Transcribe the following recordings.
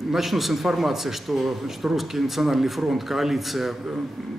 начну с информации, что значит, Русский национальный фронт, коалиция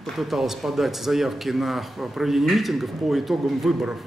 попыталась подать заявки на проведение митингов по итогам выборов.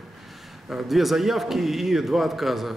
Две заявки и два отказа.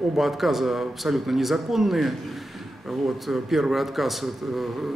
Оба отказа абсолютно незаконные. Вот, э, первый отказ, э,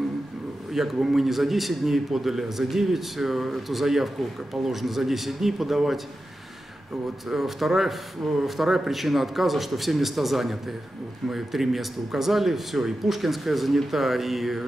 якобы мы не за 10 дней подали, а за 9 э, эту заявку положено за 10 дней подавать. Вот. Вторая, вторая причина отказа, что все места заняты. Вот мы три места указали, все, и Пушкинская занята, и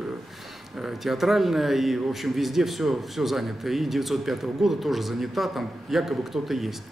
театральная, и, в общем, везде все, все занято. И 905 года тоже занята, там якобы кто-то есть.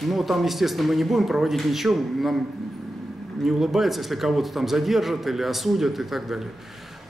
Но там, естественно, мы не будем проводить ничего, нам не улыбается, если кого-то там задержат или осудят и так далее.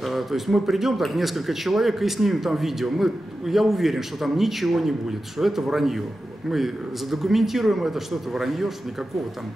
Э, то есть мы придем, так, несколько человек, и снимем там видео. Мы, я уверен, что там ничего не будет, что это вранье. Мы задокументируем это, что это вранье, что никакого там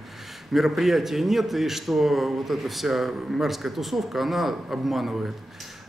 мероприятия нет, и что вот эта вся мэрская тусовка, она обманывает.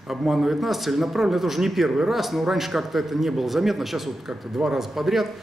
Обманывает нас целенаправленно. Это уже не первый раз, но раньше как-то это не было заметно, сейчас вот как-то два раза подряд –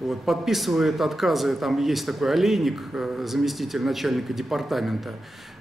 вот, подписывает отказы, там есть такой олейник, э, заместитель начальника департамента.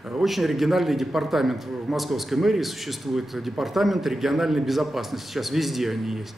Э, очень оригинальный департамент в московской мэрии существует, департамент региональной безопасности, сейчас везде они есть.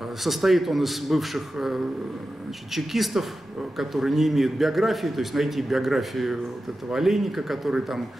Э, состоит он из бывших значит, чекистов, которые не имеют биографии, то есть найти биографию вот этого олейника, который там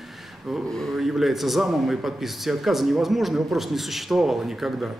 является замом и подписывает все отказы невозможно, его просто не существовало никогда.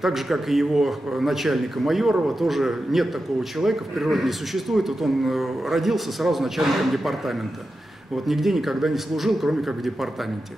Так же, как и его э, начальника Майорова, тоже нет такого человека, в природе не существует. Вот он э, родился сразу начальником департамента. Вот нигде никогда не служил, кроме как в департаменте.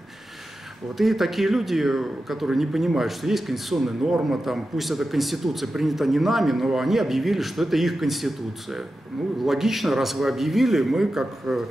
Вот. И такие люди, которые не понимают, что есть конституционная норма, там, пусть эта конституция принята не нами, но они объявили, что это их конституция. Ну, логично, раз вы объявили, мы как э,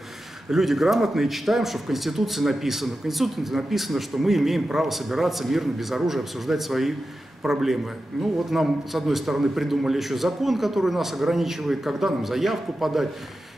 люди грамотные читаем, что в Конституции написано. В Конституции написано, что мы имеем право собираться мирно, без оружия, обсуждать свои проблемы. Ну вот нам, с одной стороны, придумали еще закон, который нас ограничивает, когда нам заявку подать.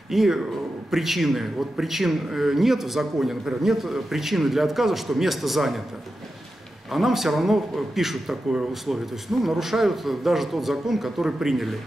И э, причины. Вот причин э, нет в законе, например, нет причины для отказа, что место занято. А нам все равно э, пишут такое условие. То есть ну, нарушают даже тот закон, который приняли.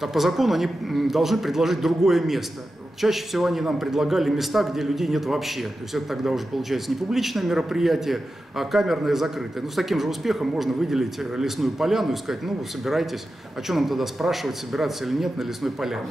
А по закону они должны предложить другое место. Чаще всего они нам предлагали места, где людей нет вообще. То есть это тогда уже получается не публичное мероприятие, а камерное закрытое. Но с таким же успехом можно выделить э, лесную поляну и сказать, ну, собирайтесь. А что нам тогда спрашивать, собираться или нет на лесной поляне?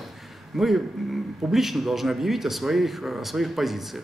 Мы публично должны объявить о своих, о своих позициях.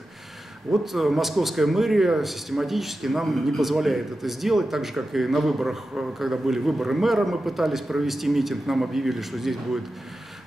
Вот э, московская мэрия систематически нам не позволяет это сделать, так же, как и на выборах, э, когда были выборы мэра, мы пытались провести митинг, нам объявили, что здесь будет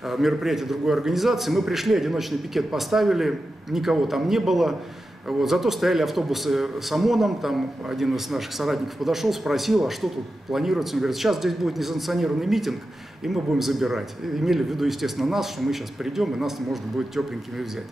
Э, мероприятие другой организации. Мы пришли, одиночный пикет поставили, никого там не было. Вот, зато стояли автобусы с ОМОНом, там один из наших соратников подошел, спросил, а что тут планируется. Он говорит, сейчас здесь будет несанкционированный митинг, и мы будем забирать. Имели в виду, естественно, нас, что мы сейчас придем, и нас можно будет тепленькими взять.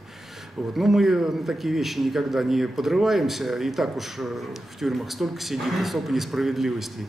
Вот. Но мы на такие вещи никогда не подрываемся, и так уж э, в тюрьмах столько сидит, столько несправедливостей.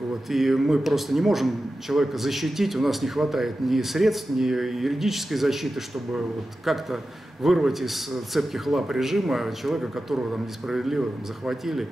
Вот, и мы просто не можем человека защитить, у нас не хватает ни средств, ни юридической защиты, чтобы вот как-то вырвать из цепких лап режима человека, которого там несправедливо там, захватили.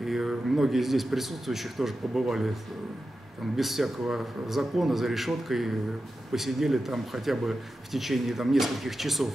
И многие здесь присутствующих тоже побывали там, без всякого закона за решеткой, посидели там хотя бы в течение там, нескольких часов,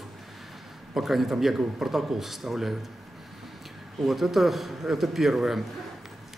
пока они там якобы протокол составляют. Вот, это, это первое.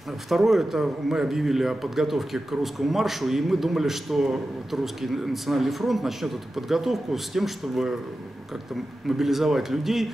Второе, это мы объявили о подготовке к русскому маршу, и мы думали, что вот русский национальный фронт начнет эту подготовку с тем, чтобы как-то мобилизовать людей,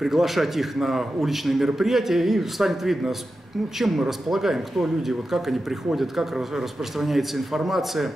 приглашать их на уличные мероприятия, и станет видно, ну, чем мы располагаем, кто люди, вот как они приходят, как распространяется информация.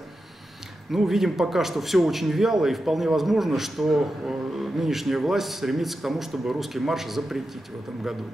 Ну, видим пока, что все очень вяло, и вполне возможно, что э, нынешняя власть стремится к тому, чтобы русский марш запретить в этом году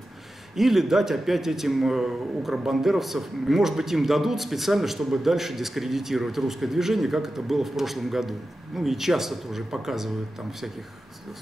или дать опять этим э, укробандеровцев, может быть, им дадут специально, чтобы дальше дискредитировать русское движение, как это было в прошлом году. Ну и часто тоже показывают там всяких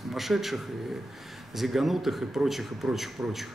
сумасшедших и зиганутых и прочих, и прочих, прочих.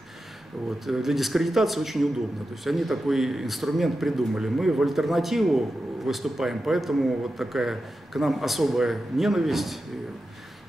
Вот. Э, для дискредитации очень удобно. То есть они такой инструмент придумали. Мы в альтернативу выступаем, поэтому вот такая к нам особая ненависть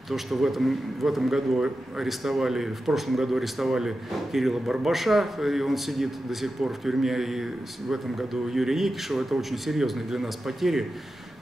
то, что в этом, в этом году арестовали, в прошлом году арестовали Кирилла Барбаша, и он сидит до сих пор в тюрьме, и в этом году Юрия Екишева, это очень серьезные для нас потери.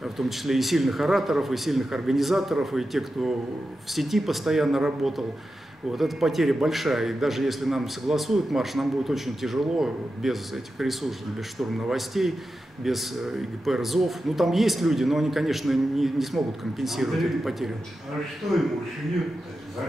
в том числе и сильных ораторов, и сильных организаторов, и те, кто в сети постоянно работал. Вот, эта потеря большая, и даже если нам согласуют марш, нам будет очень тяжело без этих ресурсов, без штурм новостей, без э, ИГП РЗОВ. Ну, там есть люди, но они, конечно, не, не смогут компенсировать Андрей, эту потерю. А что ему шьют?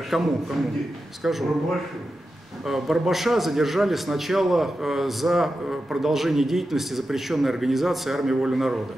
Кому? Кому? Скажу. Барбашу. Э, Барбаша задержали сначала э, за продолжение деятельности запрещенной организации «Армия воли народа».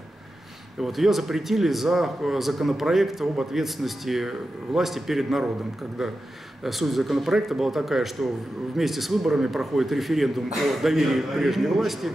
Вот, ее запретили за законопроект об ответственности власти перед народом, когда суть законопроекта была такая, что вместе с выборами проходит референдум о доверии прежней власти.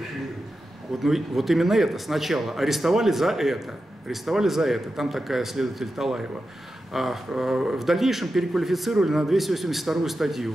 Вот, ну, вот именно это сначала. Арестовали за это. Арестовали за это. Там такая следователь Талаева. А э, в дальнейшем переквалифицировали на 282 статью.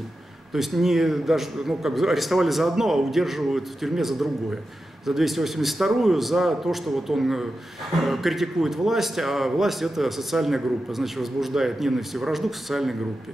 То есть не даже, ну, как арестовали за одно, а удерживают в тюрьме за другое. За 282-ю, за то, что вот он э, критикует власть, а власть это социальная группа, значит, возбуждает ненависть и вражду к социальной группе.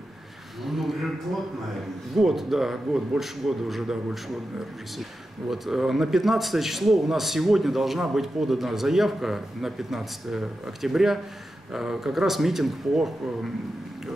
Ну, уже год, наверное. Год, да, год, больше года уже, да, больше года, наверное, уже. Вот. Э, на 15 число у нас сегодня должна быть подана заявка на 15 октября, э, как раз митинг по, э,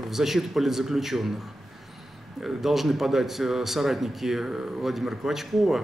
в защиту политзаключенных. Должны подать соратники Владимира Квачкова.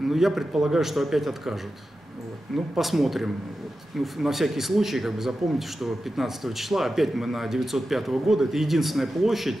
Но я предполагаю, что опять откажут. Вот. Ну, посмотрим. Вот. Ну, на всякий случай, как бы запомните, что 15 числа, опять мы на 905 года, это единственная площадь,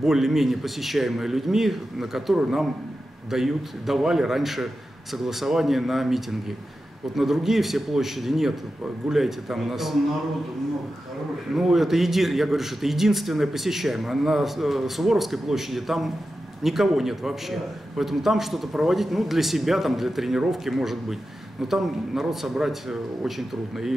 более-менее посещаемая людьми, на которую нам дают, давали раньше согласование на митинги. Вот на другие все площади нет, гуляйте там. Ну, там народу много хорошего. Ну, это еди... я говорю, что это единственное посещаемое. А на э, Суворовской площади там никого нет вообще. Да. Поэтому там что-то проводить, ну, для себя, там, для тренировки, может быть. Но там народ собрать э, очень трудно, и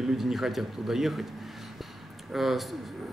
люди не хотят туда ехать. Э,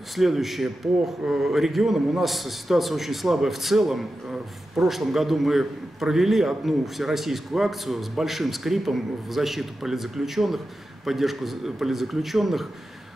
следующее. По э, регионам у нас ситуация очень слабая в целом. В прошлом году мы провели одну всероссийскую акцию с большим скрипом в защиту политзаключенных, поддержку политзаключенных.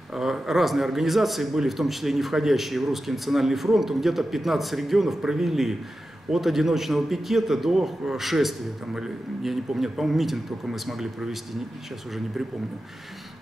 Разные организации были, в том числе и не входящие в Русский национальный фронт. Где-то 15 регионов провели от одиночного пикета до шествия, там, или, я не помню, по-моему, митинг только мы смогли провести, сейчас уже не припомню.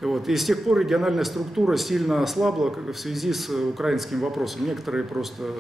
Вот. И с тех пор региональная структура сильно ослабла в связи с украинским вопросом. Некоторые просто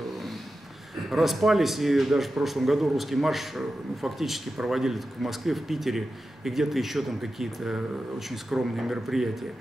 распались, и даже в прошлом году русский марш ну, фактически проводили только в Москве, в Питере, и где-то еще там какие-то очень скромные мероприятия.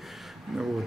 Вот.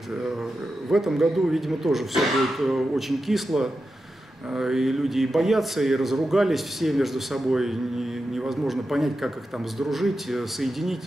В этом году, видимо, тоже все будет э, очень кисло, э, и люди и боятся, и разругались все между собой, невозможно понять, как их там сдружить, э, соединить.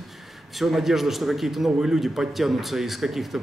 Все надежда, что какие-то новые люди подтянутся из каких-то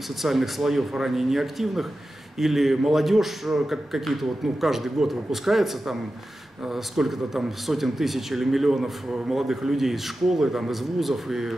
социальных слоев ранее неактивных, или молодежь, э, как какие-то вот, ну, каждый год выпускается там э, сколько-то там сотен тысяч или миллионов э, молодых людей из школы, там, из вузов, и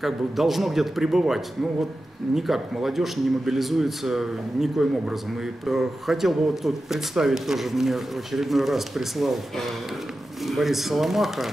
как бы должно где-то пребывать. Ну вот никак молодежь не мобилизуется никоим образом. И э, хотел бы вот тут представить тоже, мне в очередной раз прислал э, Борис Соломаха,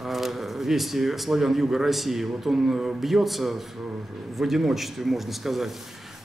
э, вести славян юга России. Вот он э, бьется э, в одиночестве, можно сказать,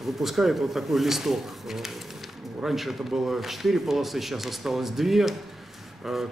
выпускает вот такой листок. Э, раньше это было четыре полосы, сейчас осталось две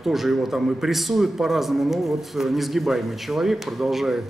тоже его там и прессуют по-разному, но вот несгибаемый человек продолжает,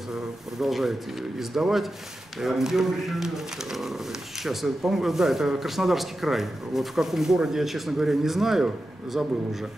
продолжает издавать. А Сейчас, да, это Краснодарский край. Вот в каком городе, я, честно говоря, не знаю, забыл уже.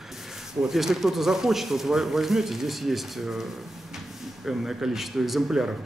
Вот, если кто-то захочет, вот возьмете, здесь есть э, энное количество экземпляров.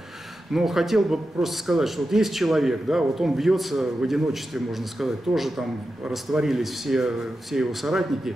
Но хотел бы просто сказать, что вот есть человек, да, вот он бьется в одиночестве, можно сказать, тоже там растворились все, все его соратники.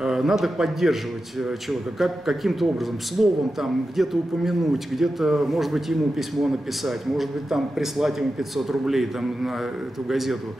Э, надо поддерживать э, человека как, каким-то образом, словом, там, где-то упомянуть, где-то, может быть, ему письмо написать, может быть, там прислать ему 500 рублей там, на эту газету.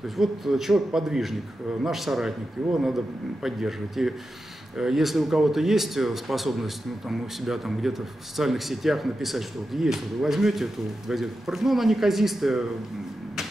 То есть вот человек подвижник, наш соратник, его надо поддерживать. И Э, если у кого-то есть э, способность, ну, там, у себя там где-то в социальных сетях написать, что вот есть, вот возьмете эту газету, ну, она неказистая,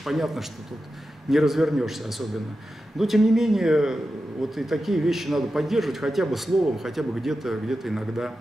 понятно, что тут не развернешься особенно. Но, тем не менее, вот и такие вещи надо поддерживать хотя бы словом, хотя бы где-то где, -то, иногда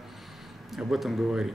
об этом говорить.